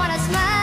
wanna smile.